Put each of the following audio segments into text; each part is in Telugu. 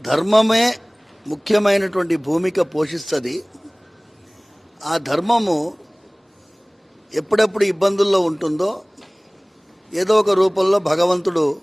ధర్మమే ముఖ్యమైనటువంటి భూమిక పోషిస్తుంది. ఆ ధర్మము ఎప్పుడెప్పుడు ఇబ్బందుల్లో ఉంటుందో ఏదో ఒక రూపంలో భగవంతుడు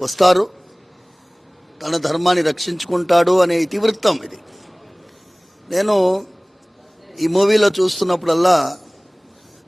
వస్తారు. తన ధర్మాన్ని రక్షించుకుంటాడు అనే ఇతివృత్తం ఇది. నేను ఈ మూవీలో చూస్తున్నప్పుడల్లా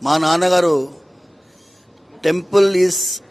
మా నాన్నగారు temple is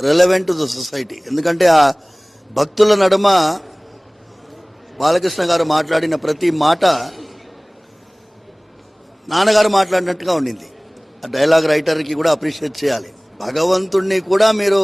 relevant to the society. ఎందుకంటే ఆ భక్తుల నడుమ బాలకృష్ణ గారు మాట్లాడిన ప్రతి మాట నాన్నగారు మాట్లాడినట్టుగా ఉండింది. ఆ డైలాగ్ రైటర్కి కూడా అప్రిషియేట్ చేయాలి. భగవంతుణ్ణి కూడా మీరు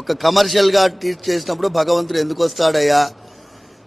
ఒక కమర్షియల్గా టీచ్ చేసినప్పుడు భగవంతుడు ఎందుకు వస్తాడయ్యా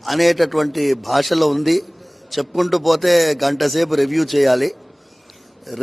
అనేటటువంటి భాషలో ఉంది. చెప్పుకుంటూ పోతే గంట సేపు రివ్యూ చేయాలి.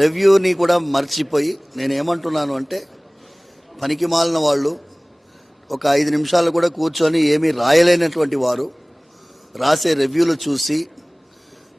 రివ్యూని కూడా మర్చిపోయి నేను ఏమంటున్నాను అంటే పనికి మాలిన వాళ్ళు ఒక ఐదు నిమిషాలు కూడా కూర్చొని ఏమీ రాయలేనటువంటి వారు రాసే రివ్యూలు చూసి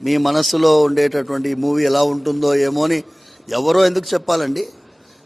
మీ మనస్సులో ఉండేటటువంటి మూవీ ఎలా ఉంటుందో ఏమో అని ఎవరో ఎందుకు చెప్పాలండి?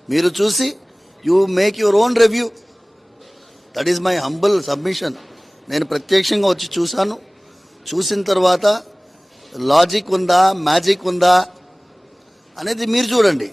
మీరు చూసి you make your own review that is my humble submission నేను ప్రత్యక్షంగా వచ్చి చూశాను. చూసిన తర్వాత లాజిక్ ఉందా మ్యాజిక్ ఉందా అనేది మీరు చూడండి.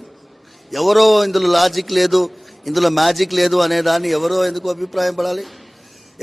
ఎవరో ఇందులో లాజిక్ లేదు. ఇందులో మ్యాజిక్ లేదు అనే దాన్ని ఎవరో ఎందుకు అభిప్రాయం పడాలి?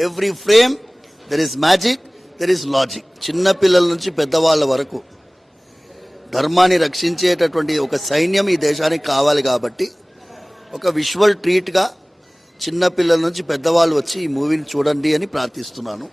Every frame there is magic there is logic చిన్నపిల్లల నుంచి పెద్దవాళ్ళ వరకు ధర్మాన్ని రక్షించేటటువంటి ఒక సైన్యం ఈ దేశానికి కావాలి కాబట్టి ఒక విజువల్ ట్రీట్గా చిన్నపిల్లల నుంచి పెద్దవాళ్ళు వచ్చి ఈ మూవీని చూడండి అని ప్రార్థిస్తున్నాను.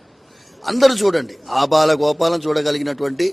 అందరూ చూడండి. ఆ బాల గోపాలం చూడగలిగినటువంటి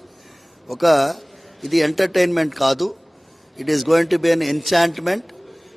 ఒక ఇది ఎంటర్టైన్మెంట్ కాదు. It is going to be an enchantment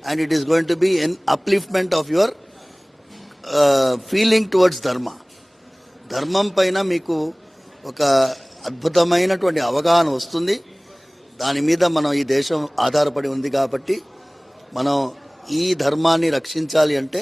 and it is going to be an upliftment of your feeling towards dharma ధర్మం పైన మీకు ఒక అద్భుతమైనటువంటి అవగాహన వస్తుంది దాని మీద మనం ఈ దేశం ఆధారపడి ఉంది కాబట్టి మనం ఈ ధర్మాన్ని రక్షించాలి అంటే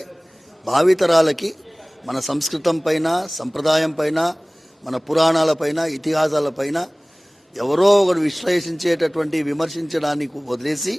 భావితరాలకి మన సంస్కృతం పైన సంప్రదాయం పైన మన పురాణాల పైన ఇతిహాసాల పైన ఎవరో ఒకరు విశ్లేషించేటటువంటి విమర్శించడానికి వదిలేసి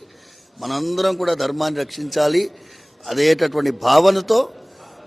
మనందరం కూడా ధర్మాన్ని రక్షించాలి అదేటటువంటి భావనతో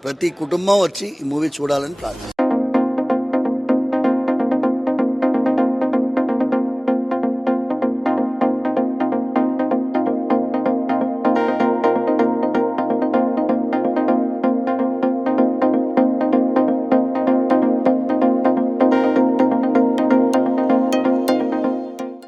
ప్రతి కుటుంబం వచ్చి ఈ మూవీ చూడాలని ప్రార్థన